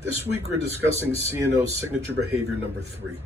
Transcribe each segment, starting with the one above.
This week we're discussing CNO's signature behavior number three,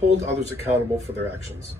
hold others accountable for their actions.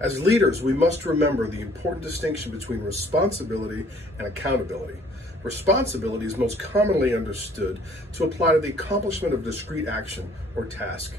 As leaders, we must remember the important distinction between responsibility and accountability. Responsibility is most commonly understood to apply to the accomplishment of discrete action or task.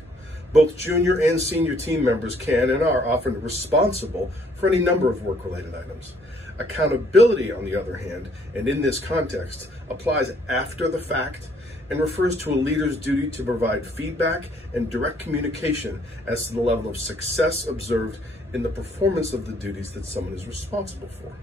Both junior and senior team members can and are often responsible for any number of work-related items. Accountability, on the other hand, and in this context, applies after the fact and refers to a leader's duty to provide feedback and direct communication as to the level of success observed in the performance of the duties that someone is responsible for.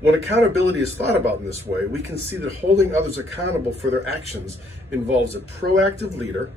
When accountability is thought about in this way, we can see that holding others accountable for their actions involves a proactive leader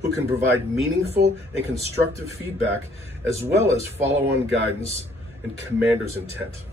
who can provide meaningful and constructive feedback as well as follow on guidance and commander's intent.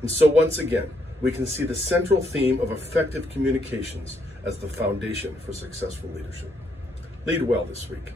And so, once again, we can see the central theme of effective communications as the foundation for successful leadership. Lead well this week.